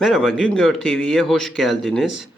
Merhaba, Güngör TV'ye hoş geldiniz.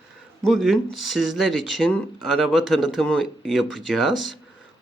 Bugün sizler için araba tanıtımı yapacağız.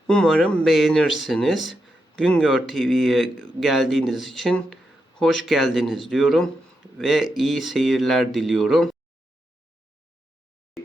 Umarım beğenirsiniz. Güngör TV'ye geldiğiniz için hoş geldiniz diyorum ve iyi seyirler diliyorum.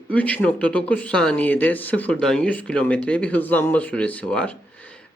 3.9 saniyede sıfırdan 100 kilometreye bir hızlanma süresi var.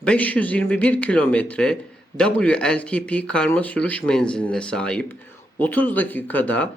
521 kilometre WLTP karma sürüş menziline sahip. 30 dakikada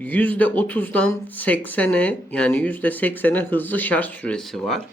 %30'dan 80'e yani %80'e hızlı şarj süresi var.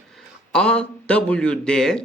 AWD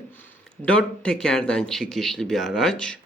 4 tekerden çekişli bir araç.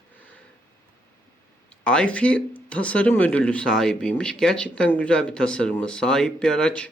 IFI tasarım ödülü sahibiymiş. Gerçekten güzel bir tasarıma sahip bir araç.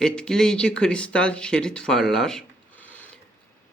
Etkileyici kristal şerit farlar.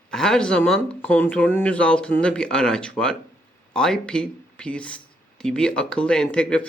Her zaman kontrolünüz altında bir araç var. IPPDB akıllı entegre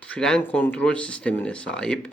fren kontrol sistemine sahip.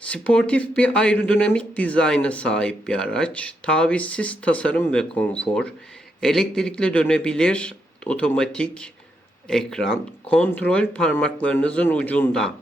Sportif bir aerodinamik dizayna sahip bir araç. Tavizsiz tasarım ve konfor. Elektrikli dönebilir otomatik ekran. Kontrol parmaklarınızın ucunda.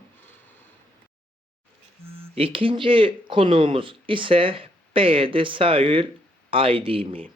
İkinci konuğumuz ise BYD Sayül ID.me.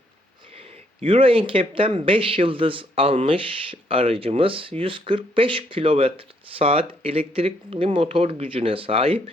Euro NCAP'ten 5 yıldız almış aracımız 145 kW saat elektrikli motor gücüne sahip.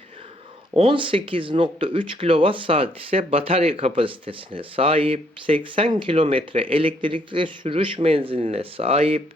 18.3 kW saat ise batarya kapasitesine sahip. 80 kilometre elektrikli sürüş menziline sahip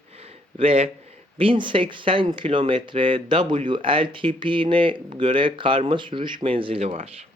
ve 1080 kilometre WLTP'ne göre karma sürüş menzili var.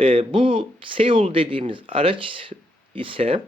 Ee, bu Seul dediğimiz araç ise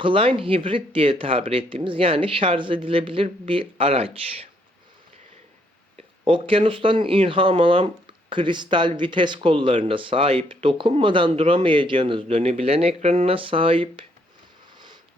plug-in hibrit diye tabir ettiğimiz yani şarj edilebilir bir araç. Okyanustan ilham alan kristal vites kollarına sahip, dokunmadan duramayacağınız dönebilen ekranına sahip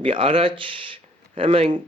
bir araç. Hemen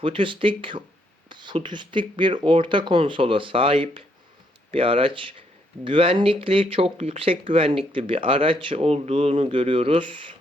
futustik futustik bir orta konsola sahip bir araç. Güvenlikli, çok yüksek güvenlikli bir araç olduğunu görüyoruz.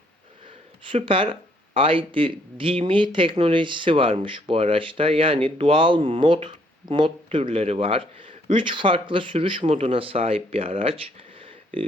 Süper IDMI teknolojisi varmış bu araçta. Yani dual mod mod türleri var. 3 farklı sürüş moduna sahip bir araç. Ee,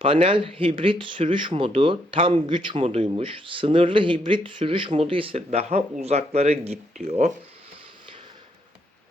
Panel hibrit sürüş modu tam güç moduymuş. Sınırlı hibrit sürüş modu ise daha uzaklara git diyor.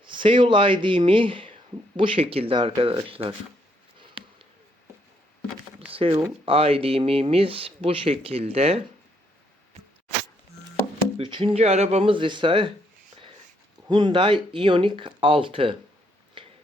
Seul ID'mi bu şekilde arkadaşlar. Seul ID'mimiz bu şekilde. Üçüncü arabamız ise Hyundai Ioniq 6.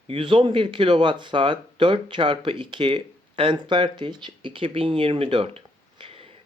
111 kWh 4x2 Entvertige 2024.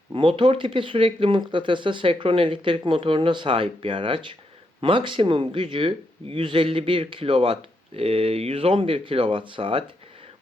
Motor tipi sürekli mıknatısa senkron elektrik motoruna sahip bir araç. Maksimum gücü 151 kW, 111 kWh saat.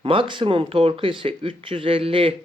Maksimum torku ise 350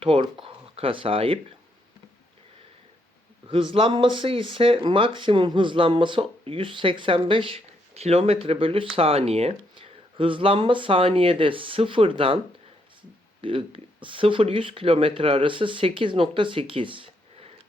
torka sahip. Hızlanması ise maksimum hızlanması 185 km bölü saniye. Hızlanma saniyede sıfırdan 0-100 km arası 8.8.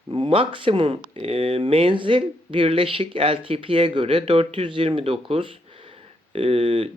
Maksimum e, menzil birleşik LTP'ye göre 429. E,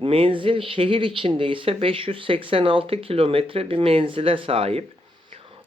menzil şehir içinde ise 586 kilometre bir menzile sahip.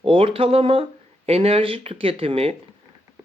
Ortalama enerji tüketimi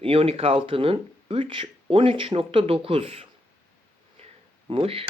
Ioniq 6'nın 3 13.9'muş.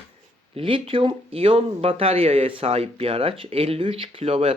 Lityum iyon bataryaya sahip bir araç. 53 kWh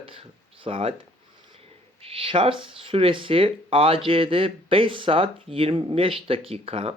saat. Şarj süresi AC'de 5 saat 25 dakika.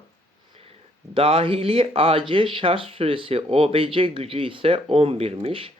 Dahili AC şarj süresi OBC gücü ise 11'miş.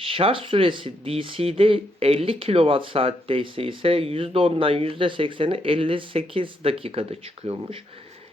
Şarj süresi DC'de 50 kWh saatte ise ise %10'dan %80'e 58 dakikada çıkıyormuş.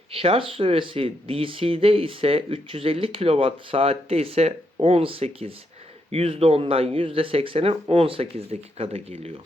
Şarj süresi DC'de ise 350 kW saatte ise 18. %10'dan %80'e 18 dakikada geliyor.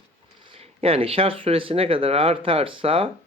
Yani şarj süresi ne kadar artarsa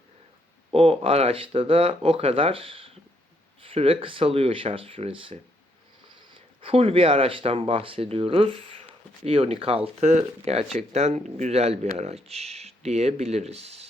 o araçta da o kadar süre kısalıyor şarj süresi. Full bir araçtan bahsediyoruz. Ioniq 6 gerçekten güzel bir araç diyebiliriz.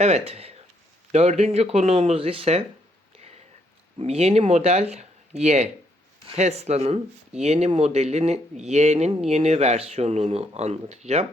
Evet. Dördüncü konuğumuz ise Yeni model Y. Tesla'nın yeni modelini Y'nin yeni versiyonunu anlatacağım.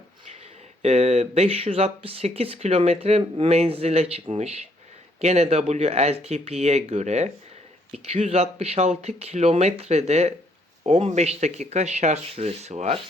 Ee, 568 kilometre menzile çıkmış. Gene WLTP'ye göre 266 kilometrede 15 dakika şarj süresi var.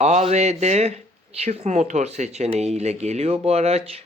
AVD çift motor seçeneğiyle geliyor bu araç.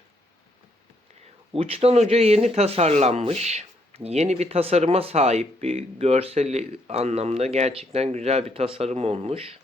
Uçtan uca yeni tasarlanmış. Yeni bir tasarıma sahip bir görsel anlamda gerçekten güzel bir tasarım olmuş.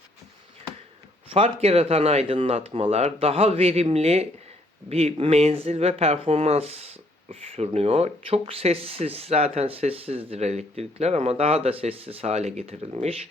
Fark yaratan aydınlatmalar, daha verimli bir menzil ve performans sürünüyor. Çok sessiz, zaten sessizdir elektrikler ama daha da sessiz hale getirilmiş.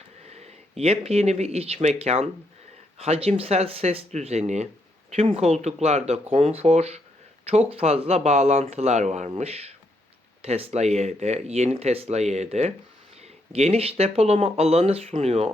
Yepyeni bir iç mekan, hacimsel ses düzeni, tüm koltuklarda konfor, çok fazla bağlantılar varmış. Tesla Y'de, yeni Tesla Y'de. Geniş depolama alanı sunuyor.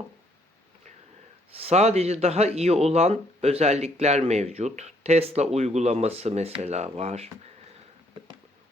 Sadece daha iyi olan özellikler mevcut. Tesla uygulaması mesela var.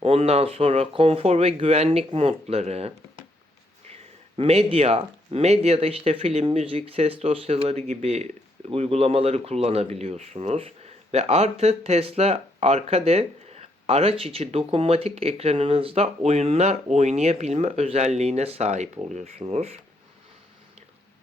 Ondan sonra konfor ve güvenlik modları. Medya. Medyada işte film, müzik, ses dosyaları gibi uygulamaları kullanabiliyorsunuz. Ve artı Tesla Arcade araç içi dokunmatik ekranınızda oyunlar oynayabilme özelliğine sahip oluyorsunuz.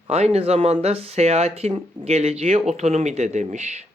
Aynı zamanda seyahatin geleceği otonomi de demiş.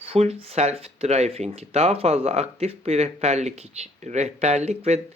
Full self driving. Daha fazla aktif bir rehberlik iç- rehberlik ve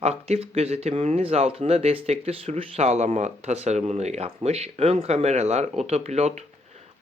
aktif gözetiminiz altında destekli sürüş sağlama tasarımını yapmış. Ön kameralar, otopilot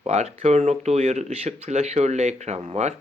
var. Kör nokta uyarı, ışık flaşörlü ekran var.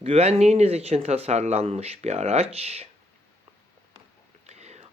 Güvenliğiniz için tasarlanmış bir araç.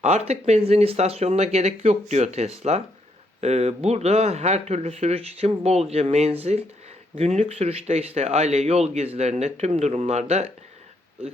Artık benzin istasyonuna gerek yok diyor Tesla. Ee, burada her türlü sürüş için bolca menzil, günlük sürüşte işte aile yol gezilerinde tüm durumlarda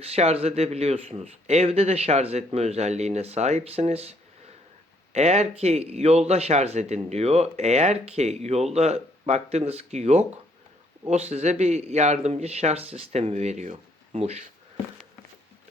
şarj edebiliyorsunuz. Evde de şarj etme özelliğine sahipsiniz. Eğer ki yolda şarj edin diyor. Eğer ki yolda baktınız ki yok, o size bir yardımcı şarj sistemi veriyormuş.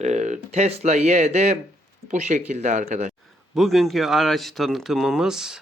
Ee, Tesla Y'de bu şekilde arkadaş. Bugünkü araç tanıtımımız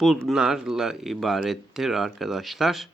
bunlarla ibarettir arkadaşlar.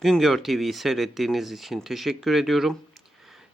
Güngör TV'yi seyrettiğiniz için teşekkür ediyorum.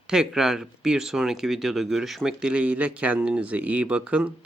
Tekrar bir sonraki videoda görüşmek dileğiyle kendinize iyi bakın.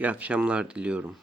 İyi akşamlar diliyorum.